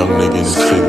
young nigga in the city.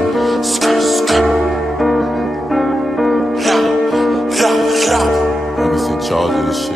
Niggas in charge of this shit.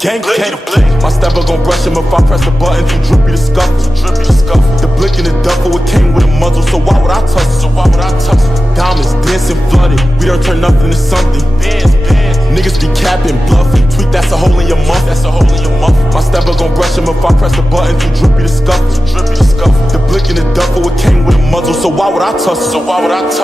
Gang, gang, my stepper gon' brush him if I press the button too drippy to scuff. Drippy to scuff. The blick in the duffel it came with a muzzle, so why would I touch it? So why would I touch it? Diamonds dancing flooded, we don't turn nothing to something. Bands, bands. Niggas be capping, bluffing, tweet that's a hole in your muff. That's a hole in your muff. My stepper gon' brush him if I press the button too drippy to scuff. Drippy to scuff. The blick in the duffel oh, it came with a muzzle, so why would I it? So why would I it?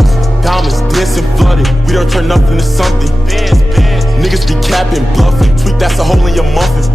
Diamonds dancing flooded, we don't turn nothing to something. Bands, bands. Niggas be capping, bluffing, tweet that's a hole in your muffin.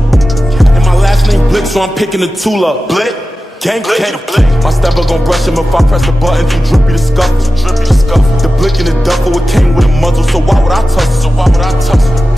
And my last name Blick, so I'm picking the tool up. Blick, gang, gang, Blick. My stepper gon' brush him if I press the button too drippy to scuff. Drippy to scuff. The blick in the duffel oh, it came with a muzzle, so why would I it? So why would I touch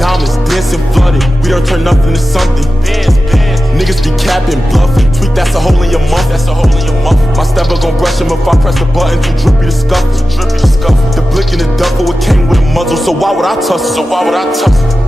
Diamonds dancing flooded, we don't turn nothing to something. Bands, bands. Niggas be capping, bluffing, tweet that's a hole in your muff. That's a hole in your muff. My stepper gon' brush him if I press the button too drippy to scuff. Drippy to scuff. The blick in the duffel it came with a muzzle, so why would I touch it? So why would I it?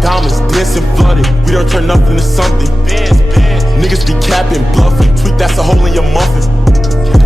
Diamonds dancing flooded, we don't turn nothing to something. Bands, bands. Niggas be capping, bluffing, tweet that's a hole in your muffin.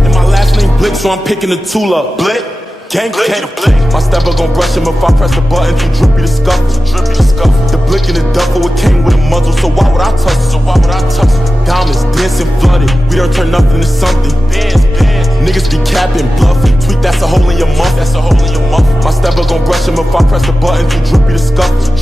And my last name Blick, so I'm picking the tool up. Blick, gang, gang, Blick. My stepper gon' brush him if I press the button too drippy to scuff. Drippy to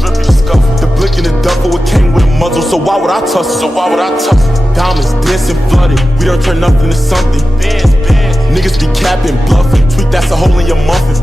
Drippy to scuff. The blick in the duffel it came with a muzzle, so why would I it? So why would I it? Diamonds dancing flooded, we don't turn nothing to something. Bands, bands. Niggas be capping, bluffing, tweet that's a hole in your muffin.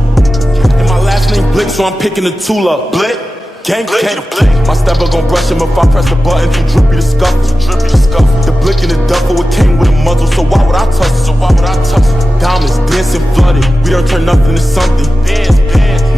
And my last name Blick, so I'm picking the tool up. Blick, gang, gang, Blick. My stepper gon' brush him if I press the button too drippy to scuff. Drippy to scuff. The blick in the duffel it came with a muzzle, so why would I it? So why would I it? Diamonds dancing flooded, we don't turn nothing to something. Bands.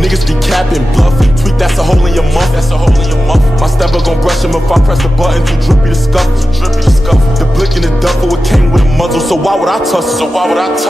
Niggas be capping, bluffing, tweet that's a hole in your muff. That's a hole in your muff. My stepper gon' brush him if I press the button too drippy to scuff. Too Drippy to scuff. The blick in the duffel it came with a muzzle, so why would I it? So why would I it?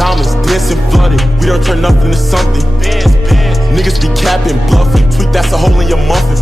Diamonds dancing flooded, we don't turn nothing to something. Niggas be capping, bluffing, tweet that's a hole in your muffin.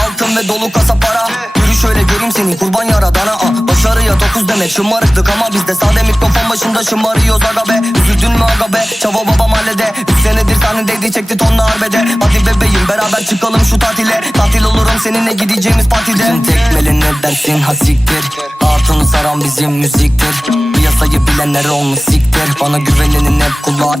Altın ve dolu kasa para. Yürü şöyle göreyim seni kurban yaradana ah. Başarıya dokuz demek şımarıklık ama bizde sade mikrofon başında şımarıyoruz aga be. Üzüldün mü aga be? Çava babam hallede Üç senedir sahnedeydi çekti tonla harbede Hadi bebeğim beraber çıkalım şu tatile. Tatil olurum seninle gideceğimiz partide. Bizim tekmeli ne dersin? Ha siktir. Hatunu saran bizim müziktir Piyasayı bilenler olmuş siktir. Bana güvenenin hep kulağı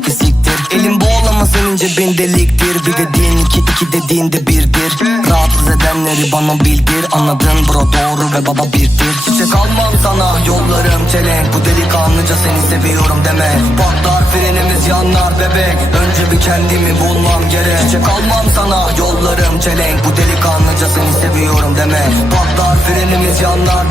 kesiktir. Elim boğulama senin cebin deliktir. Bir dediğin iki iki dediğin de birdir. Rahatsız edenleri bana bildir. Anladın bro doğru ve baba birdir. Çiçek almam sana yollarım çelenk. Bu delikanlıca seni seviyorum deme. Patlar frenimiz yanar bebek. Önce bir kendimi bulmam gerek. Çiçek almam sana yollarım çelenk. Bu delikanlıca seni seviyorum deme. Patlar frenimiz yanar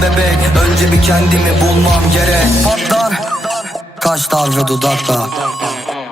bebek. Önce bir kendimi bulmam gerek Patlar. Kaşlar ve dudakta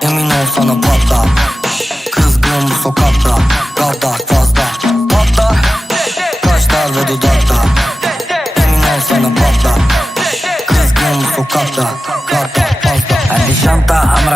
Emin ol sana patlar. Kızgın bu sokakta Gaddar fazla Patlar. Kaşlar ve dudakta Emin ol sana patlar. Kızgın bu sokakta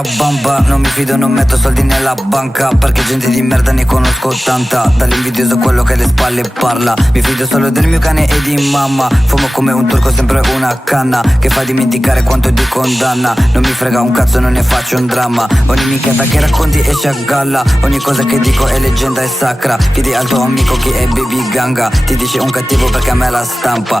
Bamba Non mi fido, non metto soldi nella banca. Perché gente di merda ne conosco tanta. Dall'invidioso quello che alle spalle parla. Mi fido solo del mio cane e di mamma. Fumo come un turco, sempre una canna. Che fa dimenticare quanto di condanna. Non mi frega un cazzo, non ne faccio un dramma. Ogni minchiata che racconti esce a galla Ogni cosa che dico è leggenda e sacra. Chiedi al tuo amico chi è baby ganga. Ti dice un cattivo perché a me la stampa.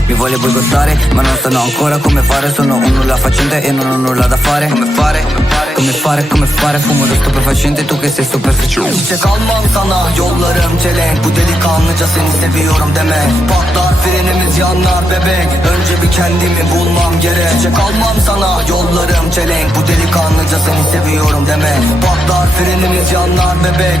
Mi vuole boicottare ma non sanno ancora come fare. Sono un nulla facente e non ho nulla da fare. Come fare, come fare, come fare Fumo lo stupefacente tu che sei superficiale Çiçek almam sana yollarım çelenk. Bu delikanlıca seni seviyorum deme. Patlar frenimiz yanar bebek. Önce bir kendimi bulmam gerek. Çiçek almam sana yollarım çelenk. Bu delikanlıca seni seviyorum deme. Patlar frenimiz yanar bebek.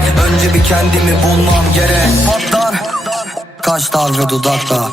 Önce bir kendimi bulmam gerek. Patlar. Kaşlar ve dudakta?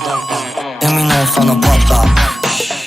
Emin ol sana patlar.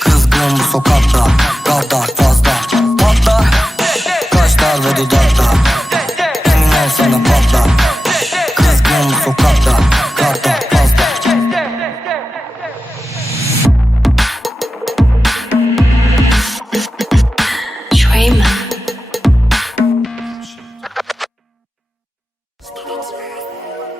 Kızgın bu sokakta. Gaddar fazla. Patlar the dark.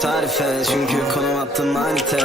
Tarife çünkü konum attım manite.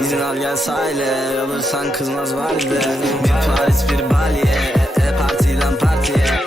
İzin al gel sahile alırsan kızmaz valide. Bir Paris bir Bali'ye e, e, partiden partiye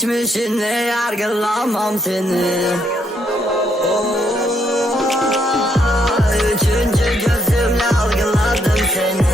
Geçmişinle yargılamam seni. Oo, Üçüncü gözümle algıladım seni.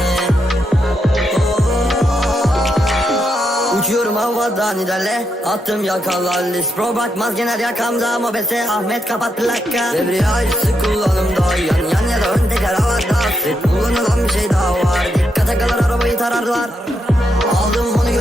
Oo, Uçuyorum havadan ilerle. Attım yakalar list Pro bakmaz. Genel yakamda Mobese. Ahmet kapat plaka. Debriyajsı kullanımda ya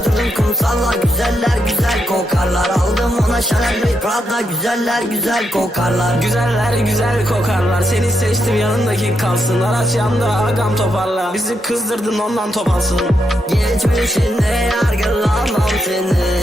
götürdüm kumsalla Güzeller güzel kokarlar. Aldım ona Chanel ve Prada Güzeller güzel kokarlar. Güzeller güzel kokarlar. Seni seçtim yanındaki kalsın. Araç yanda agam toparla Bizi kızdırdın ondan topalsın Geçmişinle yargılamam seni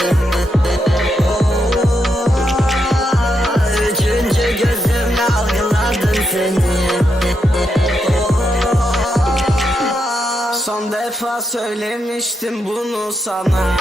defa söylemiştim bunu sana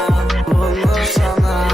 Bunu sana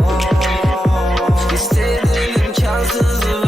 oh. İstediğin imkansızı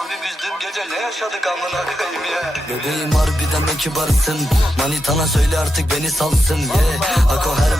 abi biz dün gece ne yaşadık amına koyayım ya? Bebeğim harbiden ne kibarsın Manitana söyle artık beni salsın yeah. Ako her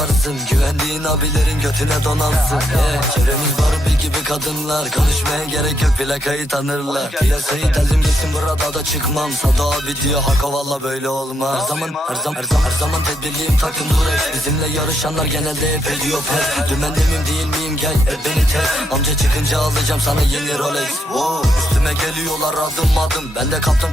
varsın. Güvendiğin abilerin götüne donansın. Yeah. Çevremiz Barbie gibi kadınlar. Konuşmaya gerek yok plakayı tanırlar. Piyasayı deldim gitsin burada da çıkmam. Sada abi diyor Hako valla böyle olmaz. Her zaman her zaman her zaman, her zaman tedbirliyim takım Durex Bizimle yarışanlar genelde hep ediyor pes. Dümende miyim değil miyim? Gel hep beni test Amca çıkınca alacağım sana yeni Rolex. Wow. Üstüme geliyorlar adım adım. Ben de kaptım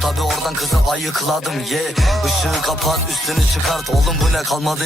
tabi oradan kızı ayıkladım. Yeah. Işığı kapat üstünü çıkart. Oğlum bu ne kalmadı